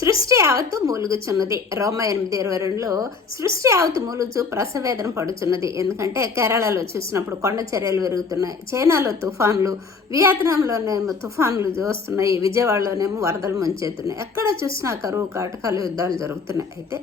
సృష్టి యావత్తు మూలుగుచున్నది. రోమ ఎనిమిది ఇరవై రెండులో సృష్టి యావత్తు మూలుగుచు ప్రసవేదన పడుచున్నది. ఎందుకంటే కేరళలో చూసినప్పుడు కొండ చర్యలు పెరుగుతున్నాయి చైనాలో తుఫాన్లు వియత్నాంలోనేమో తుఫాన్లు వస్తున్నాయి. విజయవాడలోనేమో వరదలు ముంచెత్తున్నాయి. ఎక్కడ చూసినా కరువు కాటకాలు యుద్ధాలు జరుగుతున్నాయి. అయితే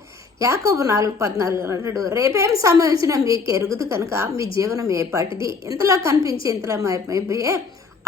యాకోబు నాలుగు పద్నాలుగు అంటాడు రేపేం సంభవించినా మీకు ఎరుగుదు కనుక మీ జీవనం ఏపాటిది ఇంతలో కనిపించి ఇంతలో మైపోయే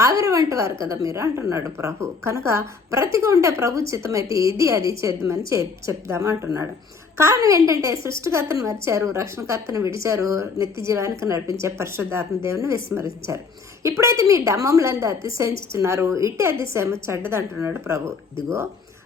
ఆవిరి వంటి వారు కదా మీరు అంటున్నాడు ప్రభు. కనుక బ్రతికి ఉంటే ప్రభు చిత్తమైతే ఇది అది చేద్దామని చెప్ చెప్దాం అంటున్నాడు. కారణం ఏంటంటే సృష్టికర్తను మర్చారు రక్షణకర్తను విడిచారు నిత్య జీవానికి నడిపించే పరిశుద్ధాత్మ దేవుని విస్మరించారు. ఇప్పుడైతే మీ డమ్మములందు అతిశయించుతున్నారు ఇట్టి అతిశయం చెడ్డదంటున్నాడు ప్రభు. ఇదిగో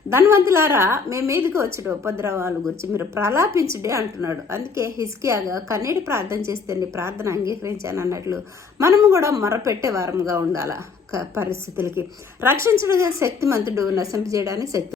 ధనవంతులారా మీ మీదకి వచ్చిన ఉపద్రవాల గురించి మీరు ప్రలాపించుడే అంటున్నాడు. అందుకే హిస్కియాగా కన్నీటి ప్రార్థన చేస్తే నీ ప్రార్థన అంగీకరించాను అన్నట్లు మనము కూడా మొరపెట్టే వారముగా ఉండాల క- పరిస్థితులకి. రక్షించడానికి శక్తిమంతుడు నశింపజేయడానికి శక్తి